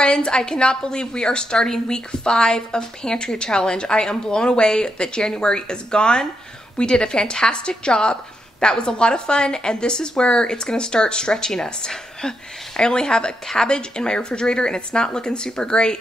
Friends, I cannot believe we are starting week five of Pantry Challenge. I am blown away that January is gone. We did a fantastic job. That was a lot of fun, and this is where it's gonna start stretching us. I only have a cabbage in my refrigerator and it's not looking super great.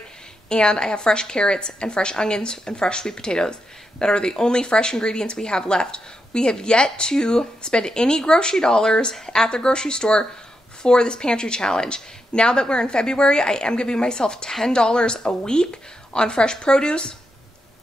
And I have fresh carrots and fresh onions and fresh sweet potatoes. That are the only fresh ingredients we have left. We have yet to spend any grocery dollars at the grocery store for this pantry challenge. Now that we're in February, I am giving myself $10 a week on fresh produce.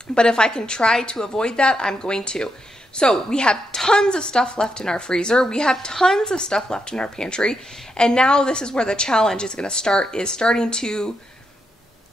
But if I can try to avoid that, I'm going to. So we have tons of stuff left in our freezer. We have tons of stuff left in our pantry. And now this is where the challenge is going to start, is starting to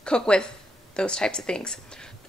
cook with those types of things.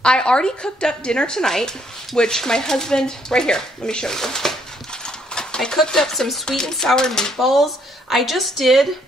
I already cooked up dinner tonight, which my husband, right here, let me show you. I cooked up some sweet and sour meatballs. I just did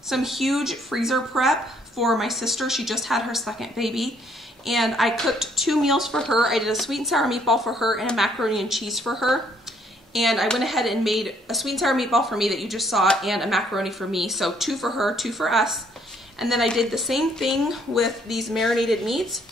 some huge freezer prep for my sister. She just had her second baby and I cooked two meals for her. I did a sweet and sour meatball for her and a macaroni and cheese for her. And I went ahead and made a sweet and sour meatball for me that you just saw and a macaroni for me. So two for her, two for us. And then I did the same thing with these marinated meats.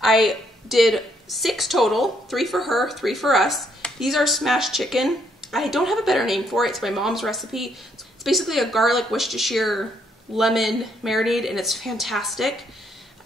I did six total, three for her, three for us. These are smashed chicken. I don't have a better name for it. It's my mom's recipe. It's basically a garlic Worcestershire lemon marinade and it's fantastic.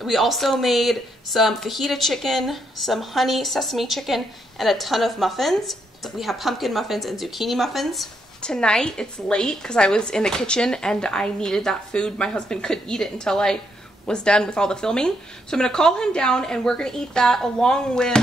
We also made some fajita chicken, some honey sesame chicken, and a ton of muffins. We have pumpkin muffins and zucchini muffins. Tonight, it's late because I was in the kitchen and I needed that food. My husband couldn't eat it until I was done with all the filming. So I'm to call him down and we're going to eat that along with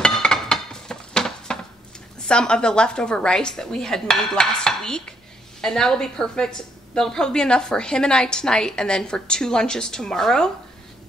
some of the leftover rice that we had made last week. And that will be perfect. That'll probably be enough for him and I tonight and then for two lunches tomorrow.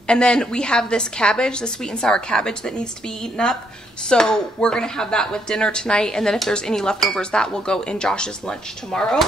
And then we have this cabbage, the sweet and sour cabbage that needs to be eaten up. So we're to have that with dinner tonight. And then if there's any leftovers, that will go in Josh's lunch tomorrow.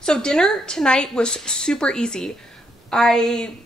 So dinner tonight was super easy. I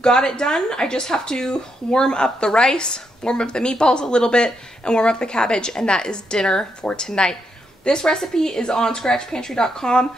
got it done. I just have to warm up the rice, warm up the meatballs a little bit, and warm up the cabbage. And that is dinner for tonight. This recipe is on scratchpantry.com.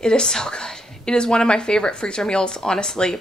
It is so good. It is one of my favorite freezer meals, honestly.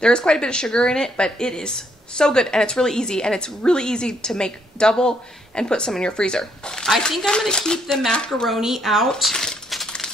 There is quite a bit of sugar in it, but it is so good and it's really easy and it's really easy to make double and put some in your freezer. I think I'm gonna keep the macaroni out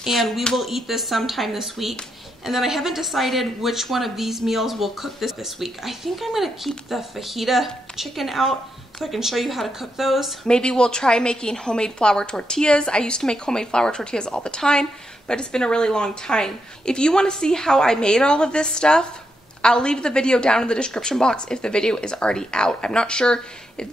and we will eat this sometime this week. And then I haven't decided which one of these meals will cook this this week. I think I'm gonna keep the fajita chicken out so I can show you how to cook those. Maybe we'll try making homemade flour tortillas. I used to make homemade flour tortillas all the time, but it's been a really long time. If you wanna see how I made all of this stuff, I'll leave the video down in the description box if the video is already out. I'm not sure if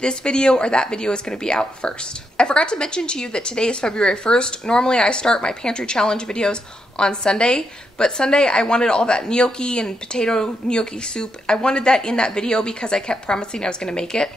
this video or that video is going to be out first. I forgot to mention to you that today is February 1st. Normally I start my pantry challenge videos on Sunday, but Sunday I wanted all that gnocchi and potato gnocchi soup. I wanted that in that video because I kept promising I was going to make it.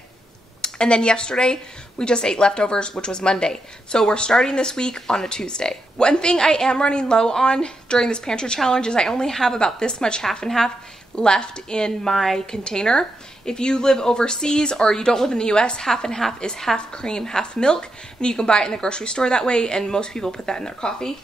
And then yesterday, we just ate leftovers, which was Monday. So we're starting this week on a Tuesday. One thing I am running low on during this pantry challenge is I only have about this much half and half left in my container. If you live overseas or you don't live in the US, half and half is half cream, half milk, and you can buy it in the grocery store that way, and most people put that in their coffee.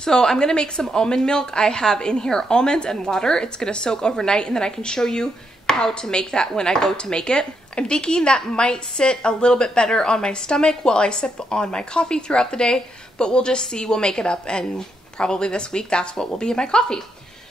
So I'm gonna make some almond milk. I have in here almonds and water. It's gonna soak overnight, and then I can show you how to make that when I go to make it. I'm thinking that might sit a little bit better on my stomach while I sip on my coffee throughout the day, but we'll just see. We'll make it up, and probably this week that's what will be in my coffee.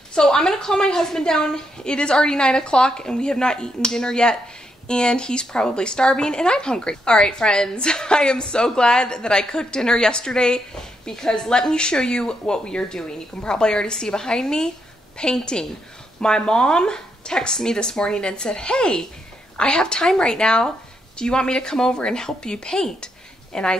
So I'm to call my husband down. It is already 9 o'clock and we have not eaten dinner yet and he's probably starving and I'm hungry. All right, friends, I am so glad that I cooked dinner yesterday because let me show you what we are doing. You can probably already see behind me, painting. My mom texted me this morning and said, hey, I have time right now. Do you want me to come over and help you paint? And I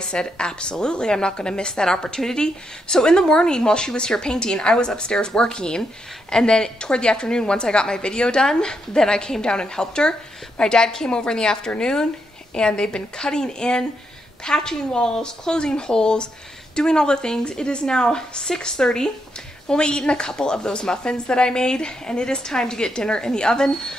said, absolutely, I'm not going to miss that opportunity. So in the morning while she was here painting, I was upstairs working. And then toward the afternoon, once I got my video done, then I came down and helped her. My dad came over in the afternoon and they've been cutting in, patching walls, closing holes, doing all the things. It is now 6.30. I've only eaten a couple of those muffins that I made and it is time to get dinner in the oven.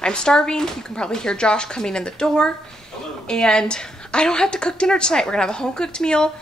I'm starving. You can probably hear Josh coming in the door. Hello. And I don't have to cook dinner tonight. We're gonna have a home cooked meal.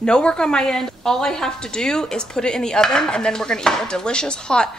No work on my end. All I have to do is put it in the oven and then we're gonna eat a delicious hot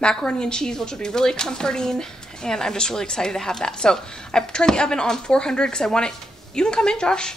macaroni and cheese, which will be really comforting. And I'm just really excited to have that. So I turned the oven on 400 because I want it. You can come in, Josh.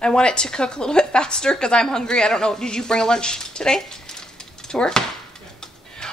I want it to cook a little bit faster because I'm hungry. I don't know. Did you bring a lunch today to work?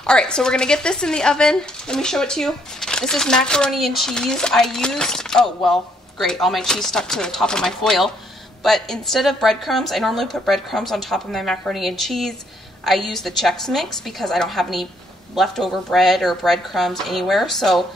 All right, so we're gonna get this in the oven. Let me show it to you. This is macaroni and cheese. I used, oh, well, great. All my cheese stuck to the top of my foil. But instead of breadcrumbs, I normally put breadcrumbs on top of my macaroni and cheese. I use the Chex Mix because I don't have any leftover bread or breadcrumbs anywhere. So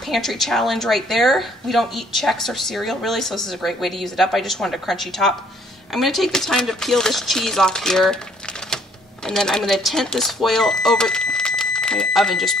pantry challenge right there. We don't eat Chex or cereal really, so this is a great way to use it up. I just wanted a crunchy top. I'm going to take the time to peel this cheese off here and then I'm going to tent this foil over, my oven just,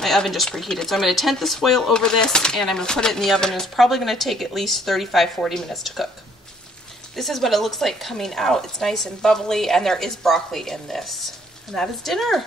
my oven just preheated. So I'm going to tent this foil over this and I'm going to put it in the oven. It's probably going to take at least 35-40 minutes to cook. This is what it looks like coming out. It's nice and bubbly and there is broccoli in this. And that is dinner.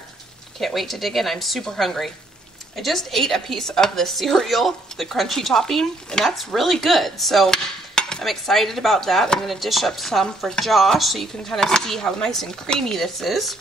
Can't wait to dig in. I'm super hungry. I just ate a piece of the cereal, the crunchy topping, and that's really good. So I'm excited about that. I'm going to dish up some for Josh so you can kind of see how nice and creamy this is.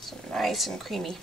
So nice and creamy.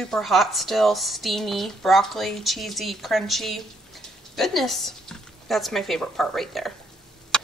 Super hot still, steamy, broccoli, cheesy, crunchy. Goodness. That's my favorite part right there.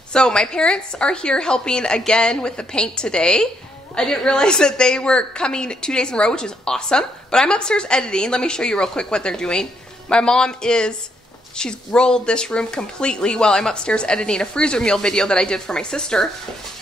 So my parents are here helping again with the paint today. I didn't realize that they were coming two days in a row, which is awesome. But I'm upstairs editing. Let me show you real quick what they're doing. My mom is, she's rolled this room completely while I'm upstairs editing a freezer meal video that I did for my sister.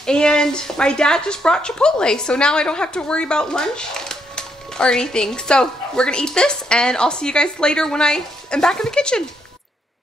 And my dad just brought Chipotle, so now I don't have to worry about lunch or anything. So we're gonna eat this and I'll see you guys later when I am back in the kitchen.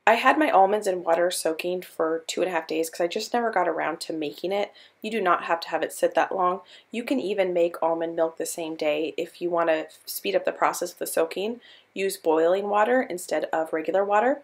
I had my almonds in water soaking for two and a half days because I just never got around to making it. You do not have to have it sit that long. You can even make almond milk the same day if you want to speed up the process of the soaking. Use boiling water instead of regular water.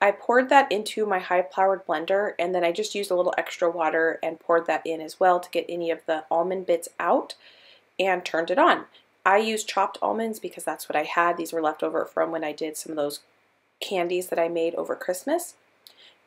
I poured that into my high powered blender and then I just used a little extra water and poured that in as well to get any of the almond bits out and turned it on. I used chopped almonds because that's what I had. These were left over from when I did some of those candies that I made over Christmas.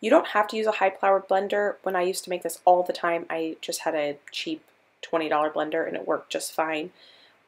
You don't have to use a high powered blender. When I used to make this all the time, I just had a cheap $20 blender and it worked just fine.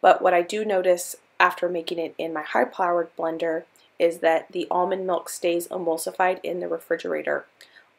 But what I do notice after making it in my high powered blender is that the almond milk stays emulsified in the refrigerator.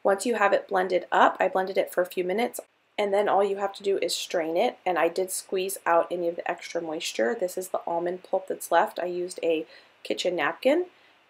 Once you have it blended up, I blended it for a few minutes and then all you have to do is strain it and I did squeeze out any of the extra moisture. This is the almond pulp that's left. I used a kitchen napkin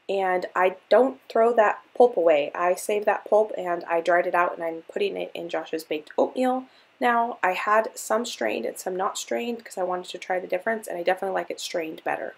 and I don't throw that pulp away. I save that pulp and I dried it out and I'm putting it in Josh's baked oatmeal. Now, I had some strained and some not strained because I wanted to try the difference and I definitely like it strained better.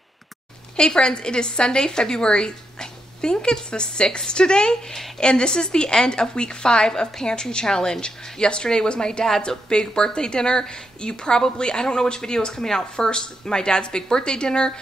Hey friends, it is Sunday, February, I think it's the 6th today, and this is the end of week five of Pantry Challenge. Yesterday was my dad's big birthday dinner. You probably, I don't know which video is coming out first, my dad's big birthday dinner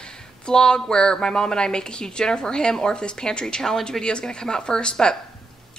vlog where my mom and I make a huge dinner for him or if this pantry challenge video is going to come out first. But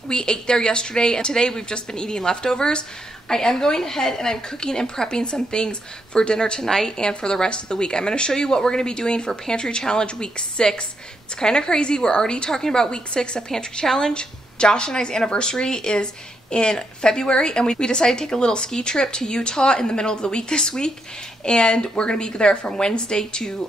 we ate there yesterday and today we've just been eating leftovers. I am going ahead and I'm cooking and prepping some things for dinner tonight and for the rest of the week. I'm going to show you what we're going to be doing for Pantry Challenge week six. It's kind of crazy. We're already talking about week six of Pantry Challenge. Josh and I's anniversary is in February and we, we decided to take a little ski trip to Utah in the middle of the week this week and we're going to be there from Wednesday to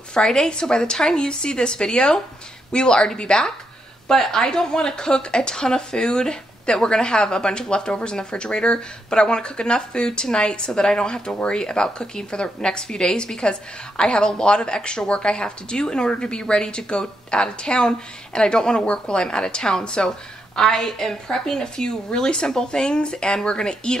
Friday. So by the time you see this video, we will already be back. But I don't want to cook a ton of food that we're going to have a bunch of leftovers in the refrigerator, but I want to cook enough food tonight so that I don't have to worry about cooking for the next few days because I have a lot of extra work I have to do in order to be ready to go out of town and I don't want to work while I'm out of town. So I am prepping a few really simple things and we're gonna eat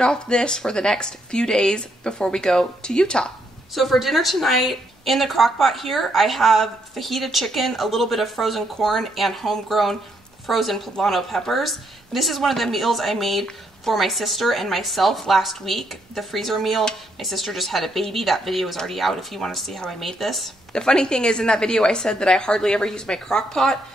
off this for the next few days before we go to Utah. So for dinner tonight, in the crock pot here, I have fajita chicken, a little bit of frozen corn, and homegrown frozen poblano peppers. This is one of the meals I made for my sister and myself last week. The freezer meal, my sister just had a baby. That video is already out if you want to see how I made this. The funny thing is in that video I said that I hardly ever use my crock pot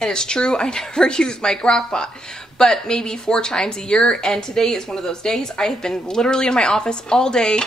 and it's true, I never use my crock pot, but maybe four times a year. And today is one of those days. I have been literally in my office all day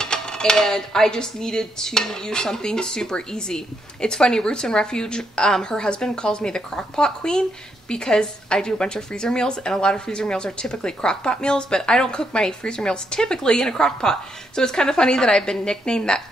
and I just needed to use something super easy. It's funny, Roots and Refuge, um, her husband calls me the crockpot queen because I do a bunch of freezer meals and a lot of freezer meals are typically crockpot meals, but I don't cook my freezer meals typically in a crockpot. So it's kind of funny that I've been nicknamed that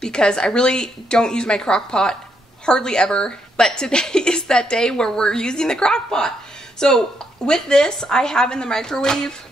because I really don't use my crockpot hardly ever, but today is that day where we're using the crockpot. So with this, I have in the microwave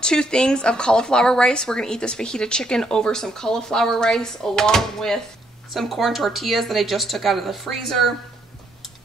two things of cauliflower rice. We're going to eat this fajita chicken over some cauliflower rice along with some corn tortillas that I just took out of the freezer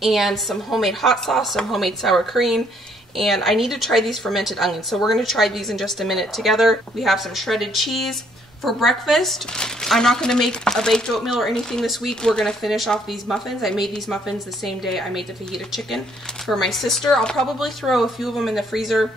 and some homemade hot sauce, some homemade sour cream, and I need to try these fermented onions. So we're going to try these in just a minute together. We have some shredded cheese. For breakfast, I'm not going to make a baked oatmeal or anything this week. We're going to finish off these muffins. I made these muffins the same day I made the fajita chicken for my sister. I'll probably throw a few of them in the freezer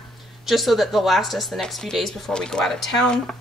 just so that they'll last us the next few days before we go out of town.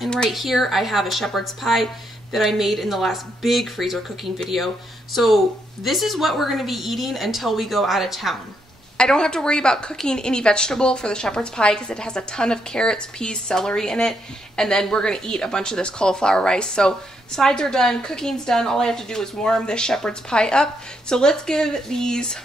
And right here I have a shepherd's pie that I made in the last big freezer cooking video. So this is what we're going to be eating until we go out of town. I don't have to worry about cooking any vegetable for the shepherd's pie because it has a ton of carrots, peas, celery in it. And then we're going to eat a bunch of this cauliflower rice. So sides are done, cooking's done. All I have to do is warm this shepherd's pie up. So let's give these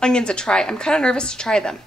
onions a try. I'm kind of nervous to try them.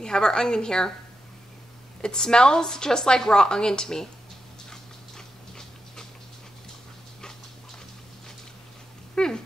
We have our onion here. It smells just like raw onion to me. Hmm.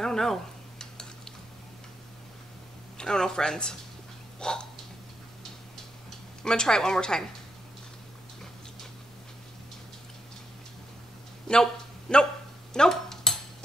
I don't know. I don't know, friends. I'm gonna try it one more time. Nope. Nope. Nope.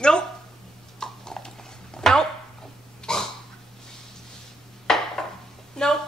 Nope. Nope. Nope.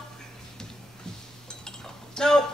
Nope.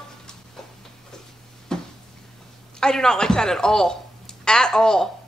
I do not like that at all. At all.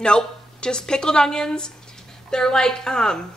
Nope. Just pickled onions. They're like, um,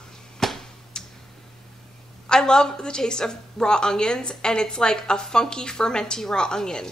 I love the taste of raw onions and it's like a funky fermenty raw onion.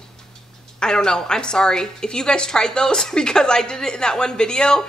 I don't know. I'm sorry. If you guys tried those because I did it in that one video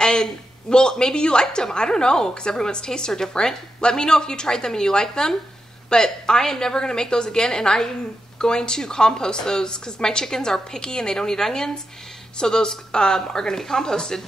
and well, maybe you liked them. I don't know because everyone's tastes are different. Let me know if you tried them and you like them. But I am never going to make those again and I'm going to compost those because my chickens are picky and they don't eat onions. So those um, are going to be composted.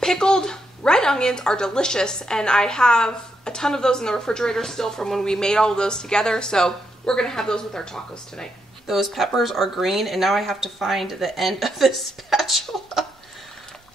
Pickled red onions are delicious and I have a ton of those in the refrigerator still from when we made all of those together. So we're going to have those with our tacos tonight. Those peppers are green and now I have to find the end of this spatula.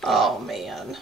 Oh man.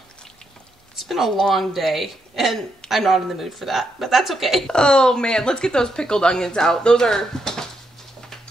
It's been a long day and I'm not in the mood for that, but that's okay. Oh man, let's get those pickled onions out. Those are,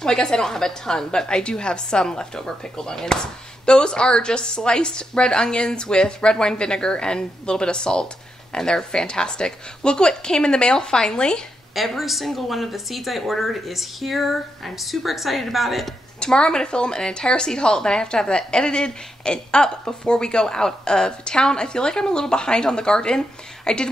well, I guess I don't have a ton, but I do have some leftover pickled onions. Those are just sliced red onions with red wine vinegar and a little bit of salt, and they're fantastic. Look what came in the mail finally. Every single one of the seeds I ordered is here. I'm super excited about it. Tomorrow I'm going to film an entire seed haul, then I have to have that edited and up before we go out of town. I feel like I'm a little behind on the garden. I did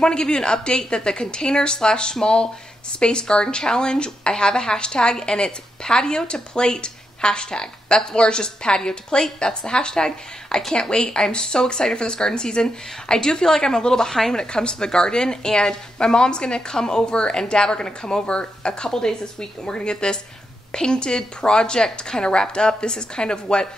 want to give you an update that the container slash small space garden challenge, I have a hashtag and it's patio to plate hashtag. That's or it's just patio to plate. That's the hashtag. I can't wait. I'm so excited for this garden season. I do feel like I'm a little behind when it comes to the garden, and my mom's gonna come over and dad are gonna come over a couple days this week, and we're gonna get this painted project kind of wrapped up. This is kind of what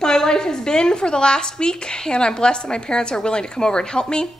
my life has been for the last week, and I'm blessed that my parents are willing to come over and help me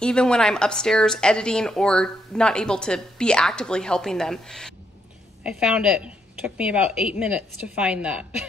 even when I'm upstairs editing or not able to be actively helping them. I found it. Took me about eight minutes to find that.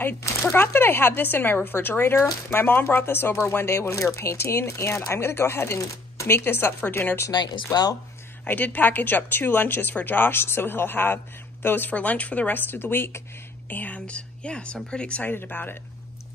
I forgot that I had this in my refrigerator. My mom brought this over one day when we were painting, and I'm gonna go ahead and make this up for dinner tonight as well. I did package up two lunches for Josh, so he'll have those for lunch for the rest of the week. And yeah, so I'm pretty excited about it.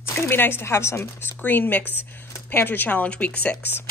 It's gonna be nice to have some screen mix pantry challenge week six.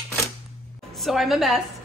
So I'm a mess.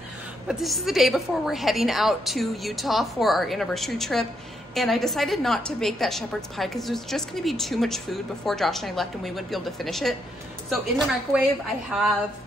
But this is the day before we're heading out to Utah for our anniversary trip. And I decided not to bake that shepherd's pie because it was just going to be too much food before Josh and I left and we wouldn't be able to finish it. So in the microwave, I have,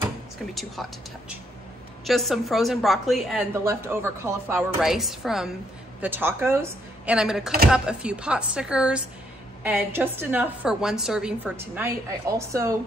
it's going to be too hot to touch, just some frozen broccoli and the leftover cauliflower rice from the tacos. And I'm going to cook up a few pot stickers and just enough for one serving for tonight. I also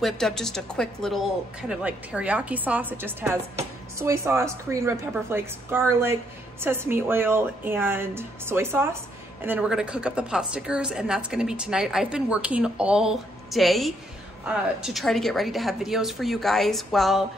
whipped up just a quick little kind of like teriyaki sauce. It just has soy sauce, Korean red pepper flakes, garlic, sesame oil, and soy sauce. And then we're gonna cook up the pot stickers and that's gonna be tonight. I've been working all day uh, to try to get ready to have videos for you guys while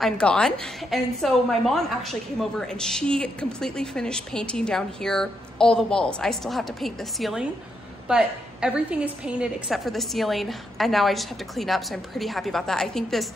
I'm gone. And so my mom actually came over and she completely finished painting down here all the walls. I still have to paint the ceiling, but everything is painted except for the ceiling. And now I just have to clean up. So I'm pretty happy about that. I think this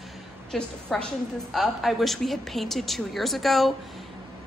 just freshens this up. I wish we had painted two years ago,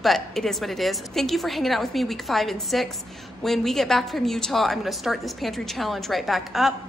but it is what it is. Thank you for hanging out with me week five and six. When we get back from Utah, I'm gonna start this pantry challenge right back up.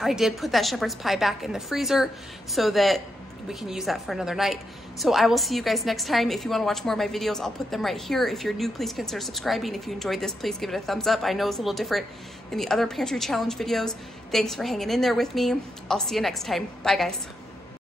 I did put that shepherd's pie back in the freezer so that we can use that for another night. So I will see you guys next time. If you wanna watch more of my videos, I'll put them right here. If you're new, please consider subscribing. If you enjoyed this, please give it a thumbs up. I know it's a little different than the other pantry challenge videos. Thanks for hanging in there with me. I'll see you next time. Bye guys.